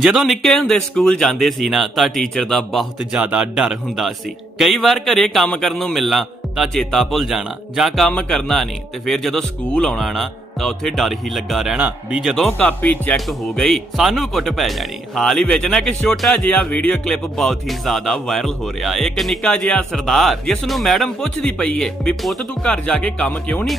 ਜਦੋਂ ਨਿੱਕੇ ਹੁੰਦੇ ਸਕੂਲ ਜਾਂਦੇ ਸੀ ਨਾ, ਤਾਂ ਟੀਚਰ ਦਾ ਬਹੁਤ ਜ਼ਿਆਦਾ ਡਰ ਹੁੰਦਾ ਸੀ। ਕਈ ਵਾਰ ਘਰੇ ਕੰਮ ਕਰਨ ਨੂੰ ਮਿਲਣਾ, ਤਾਂ ਚੇਤਾ ਭੁੱਲ ਜਾਣਾ, ਜਾਂ ਕੰਮ ਕਰਨਾ ਨਹੀਂ, ਤੇ ਫਿਰ ਜਦੋਂ ਸਕੂਲ ਆਉਣਾ ਨਾ, ਤਾਂ ਉੱਥੇ ਡਰ ਹੀ ਲੱਗਾ ਰਹਿਣਾ, ਵੀ ਜਦੋਂ ਕਾਪੀ ਚੈੱਕ ਹੋ ਗਈ, ਸਾਨੂੰ ਕੁੱਟ ਪੈ ਜਾਣੀ। ਹਾਲ ਹੀ ਵਿੱਚ ਨਾ ਇੱਕ ਛੋਟਾ ਜਿਹਾ ਵੀਡੀਓ ਕਲਿੱਪ ਬਹੁਤ ਹੀ ਜ਼ਿਆਦਾ ਵਾਇਰਲ ਹੋ ਰਿਹਾ। ਇੱਕ ਨਿੱਕਾ ਜਿਹਾ ਸਰਦਾਰ, ਜਿਸ ਨੂੰ ਮੈਡਮ ਪੁੱਛਦੀ ਪਈ ਏ, ਵੀ ਪੁੱਤ ਤੂੰ ਘਰ ਜਾ ਕੇ ਕੰਮ ਕਿਉਂ ਨਹੀਂ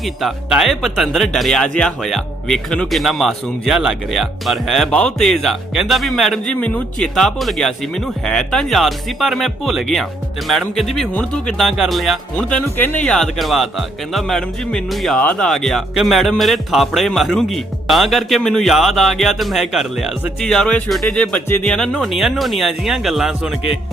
ਕੀਤਾ? ਤਾਂ ਇਹ ਪਤੰਦਰ ਡਰਿਆ ਜਿਹਾ ਹੋਇਆ। ਵੇਖਣ ਨੂੰ ਕਿੰਨਾ ਮਾਸੂਮ ਜਿਹਾ ਲੱਗ ਰਿਹਾ, ਪਰ ਹੈ ਬਹੁਤ ਤੇਜ਼ ਆ। ਕਹਿੰਦਾ ਵੀ ਮੈਡਮ ਜੀ, ਮੈਨੂੰ ਚੇਤਾ ਭੁੱਲ ਗਿਆ ਸੀ, ਮੈਨੂੰ ਹੈ ਤਾਂ ਯਾਦ ਸੀ, ਪਰ ਮੈਂ ਭੁੱਲ ਗਿਆ। ਤੇ ਮੈਡਮ ਕਹਿੰਦੀ ਵੀ ਹੁਣ ਤੂੰ ਕਿੱਦਾਂ ਕਰ ਲਿਆ? ਹੁਣ ਤੈਨੂੰ ਕਿਹਨੇ ਯਾਦ ਕਰਵਾਤਾ? ਕਹਿੰਦਾ ਮੈਡਮ ਜੀ, ਮੈਨੂੰ ਯਾਦ ਆ ਗਿਆ ਕਿ ਮੈਡਮ ਮੇਰੇ ਥਾਪੜੇ ਮਾਰੂਗੀ। ਤਾਂ ਕਰਕੇ ਮੈਨੂੰ ਯਾਦ ਆ ਗਿਆ ਤੇ ਮੈਂ ਕਰ ਲਿਆ। ਸੱਚੀ ਯਾਰੋ, ਇਹ ਛੋਟੇ ਜਿਹੇ ਬੱਚੇ ਦੀਆਂ ਨਾ ਨੋਨੀਆਂ ਨੋਨੀਆਂ ਜੀਆਂ ਗੱਲਾਂ ਸੁਣ ਕੇ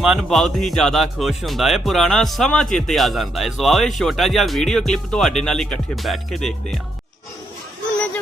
ਮਨ ਬਹੁਤ ਹੀ ਜ਼ਿਆਦਾ ਖੁਸ਼ ਹੁੰਦਾ ਹੈ। ਪੁਰਾਣਾ ਸਮਾਂ ਚੇਤੇ ਆ ਜਾਂਦਾ ਹੈ। ਸੋ ਆਓ, ਇਹ ਛੋਟਾ ਜਿਹਾ ਵੀਡੀਓ ਕਲਿੱਪ ਤੁਹਾਡੇ ਨਾਲ ਇਕੱਠੇ ਬੈਠ ਕੇ ਦੇਖਦੇ ਹਾਂ।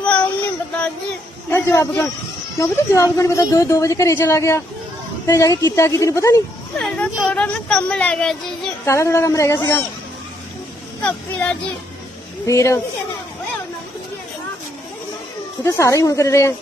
ਜਵਾਬ ਨਹੀਂ ਪਤਾ ਜੀ। ਇਹ ਜਵਾਬ ਕੌਣ? ਕਿਉਂ ਪਤਾ ਜਵਾਬ ਕੌਣ ਪਤਾ? 2 2 ਵਜੇ ਘਰੇ ਚਲਾ ਗਿਆ। ਤੇ ਜਾ ਕੇ ਕੀਤਾ ਕੀ ਤੈਨੂੰ ਪਤਾ ਨਹੀਂ ਮੇਰਾ ਥੋੜਾ ਨਾ ਕੰਮ ਲੈ ਗਿਆ ਜੀ ਜੀ। ਕਾਹਦਾ ਥੋੜਾ ਕੰਮ ਰਹਿ ਗਿਆ ਸੀਗਾ? ਕਾਪੀ ਦਾ ਜੀ। ਫਿਰ? ਇਹ ਤਾਂ ਸਾਰੇ ਹੀ ਹੁਣ ਕਰ ਰਹੇ। ਆ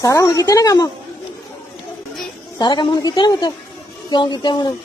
ਸਾਰਾ ਹੁਣ ਕੀਤਾ ਨਾ ਕੰਮ? ਜੀ। ਸਾਰਾ ਕੰਮ ਹੁਣ ਕੀਤਾ ਨਾ ਪੁੱਤ? ਕਿਉਂ ਕੀਤਾ ਹੁਣ?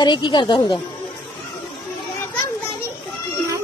ਘਰੇ ਕੀ ਕਰਦਾ ਹੁੰਦਾ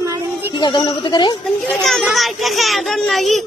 ਮੈਡਮ ਜੀ ਕੀ ਕਰਦਾ ਹੁੰਦਾ ਪੁੱਤ ਘਰੇ? ਕੰਮ ਕਰਕੇ ਖੇਡ ਦਿੰਦਾ ਜੀ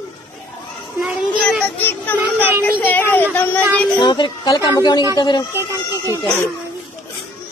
ਮੈਡਮ ਜੀ ਜੀ ਕੰਮ ਕਰਕੇ ਖੇਡ ਦਿੰਦਾ ਜੀ ਹਾਂ ਫਿਰ ਕੱਲ ਕੰਮ ਕਿਉਂ ਨਹੀਂ ਕੀਤਾ ਫਿਰ? ਠੀਕ ਹੈ।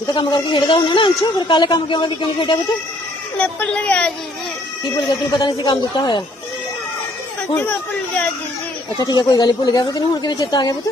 ਇਹ ਤਾਂ ਕੰਮ ਕਰਕੇ ਖੇਡਦਾ ਹੁੰਦਾ ਨਾ ਅੰਸ਼ੂ ਫਿਰ ਕੱਲ ਕੰਮ ਕਿਉਂ ਕਿਉਂ ਨਹੀਂ ਖੇਡਿਆ ਪੁੱਤ? ਭੁੱਲ ਗਿਆ ਜੀ ਜੀ ਕੀ ਭੁੱਲ ਗਿਆ ਤੈਨੂੰ ਪਤਾ ਨਹੀਂ ਸੀ ਕੰਮ ਦਿੱਤਾ ਹੋਇਆ। ਭੁੱਲ ਗਿਆ ਜੀ ਜੀ ਅੱਛਾ ਠੀਕ ਹੈ ਕੋਈ ਗੱਲ ਨਹੀਂ ਭੁੱਲ ਗਿਆ ਤੈਨੂੰ ਹੁਣ ਕਿਵੇਂ ਚੇਤਾ ਆ ਗਿਆ ਪੁੱਤ?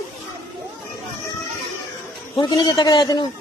ਹੁਣ ਕਿਵੇਂ ਚੇਤਾ ਕਰਾਇਆ ਤੈਨੂੰ?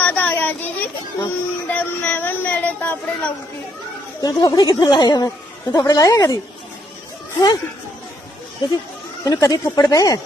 ਯਾਦ ਆ ਗਿਆ ਜੀ। ਜੀ ਮੈਂ ਮੈਂ ਮੇਰੇ ਤਾਪੜੇ ਲਾਉਂਗੀ ਤੈਨੂੰ ਥੱਪੜੇ ਕਿੱਥੇ ਲਾਏ ਆ ਮੈਂ? ਤੈਨੂੰ ਥੱਪੜੇ ਲਾਇਆ ਕਦੀ? ਹੈ? ਤੁਸੀਂ ਤੈਨੂੰ ਕਦੀ ਥੱਪੜ ਪਏ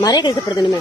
ਮਾਰੇ ਕਦੀ ਥੱਪੜ ਤੈਨੂੰ ਮੈਂ?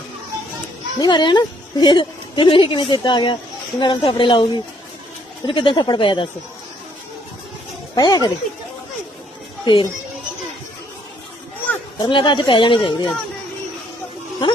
ਨਹੀਂ ਮਾਰਿਆ ਨਾ? ਫਿਰ ਤੈਨੂੰ ਇਹ ਕਿਵੇਂ ਚੇਤਾ ਆ ਗਿਆ ਕਿ ਮੈਡਮ ਥੱਪੜੇ ਲਾਊਗੀ? ਤੈਨੂੰ ਕਿੱਦਾਂ ਥੱਪੜ ਪਿਆ ਦੱਸ? ਪਿਆ ਕਦੀ? ਫਿਰ? ਪਰ ਮੈਨੂੰ ਲੱਗਦਾ ਅੱਜ ਪੈ ਜਾਣੇ ਚਾਹੀਦੇ ਆ। ਹਨਾ?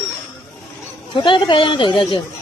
ਛੋਟਾ ਜਿਹਾ ਤਾਂ ਪੈ ਜਾਣਾ ਚਾਹੀਦਾ ਅੱਜ।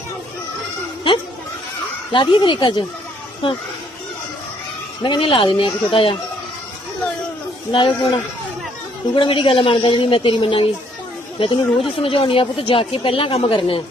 ਲਾ ਫਿਰ ਇੱਕ ਅੱਜ? ਹਾਂ। ਮੈਂ ਕਹਿੰਦੀ ਲਾ ਦਿੰਨੇ ਆ ਇੱਕ ਛੋਟਾ ਜਿਹਾ। ਲਾਇਓ ਕੋਣ ਤੂੰ ਕਿਹੜਾ ਮੇਰੀ ਗੱਲ ਮੰਨਦਾ ਜਿਹੜੀ ਮੈਂ ਤੇਰੀ ਮੰਨਾਂਗੀ? ਮੈਂ ਤੈਨੂੰ ਰੋਜ਼ ਸਮਝਾਉਣੀ ਆ ਪੁੱਤ ਜਾ ਕੇ ਪਹਿਲਾਂ ਕੰਮ ਕਰਨਾ ਹੈ।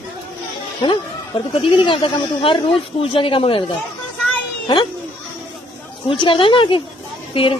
ਹੈਨਾ? ਪਰ ਤੂੰ ਕਦੀ ਵੀ ਨਹੀਂ ਕਰਦਾ ਕੰਮ ਤੂੰ ਹਰ ਰੋਜ਼ ਸਕੂਲ ਜਾ ਕੇ ਕੰਮ ਕਰਦਾ। ਹੈਨਾ? ਸਕੂਲ ਚ ਕਰਦਾ ਨਾ ਆ ਕੇ? ਫਿਰ?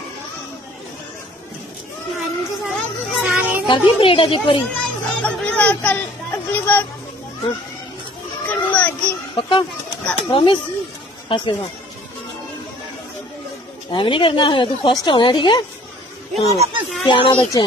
ਕਰਦੀ ਪਰੇਡ ਅੱਜ ਇੱਕ ਵਾਰੀ। ਅਗਲੀ ਵਾਰ ਕੱਲ ਅਗਲੀ ਵਾਰ। ਪੱਕਾ? ਪ੍ਰੋਮਿਸ ਹੱਸ ਕੇ ਹਾਂ ਐਵੇਂ ਨਹੀਂ ਕਰਨਾ ਹੈ ਤੂੰ ਫਸਟ ਹੋਣਾ, ਠੀਕ ਹੈ? ਹਾਂ, ਸਿਆਣਾ ਬੱਚਾ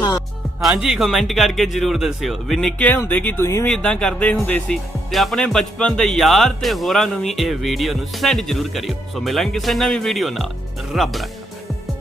ਹਾਂ। ਹਾਂਜੀ ਕਮੈਂਟ ਕਰਕੇ ਜਰੂਰ ਦੱਸਿਓ। ਵੀ ਨਿੱਕੇ ਹੁੰਦੇ ਕਿ ਤੁਸੀਂ ਵੀ ਇਦਾਂ ਕਰਦੇ ਹੁੰਦੇ ਸੀ? ਤੇ ਆਪਣੇ ਬਚਪਨ ਦੇ ਯਾਰ ਤੇ ਹੋਰਾਂ ਨੂੰ ਵੀ ਇਹ ਵੀਡੀਓ ਨੂੰ ਸੈਂਡ ਜਰੂਰ ਕਰਿਓ। ਸੋ ਮਿਲਾਂਗੇ ਕਿਸੇ ਨਵੀਂ ਵੀਡੀਓ ਨਾਲ। ਰੱਬ ਰੱਖਾ।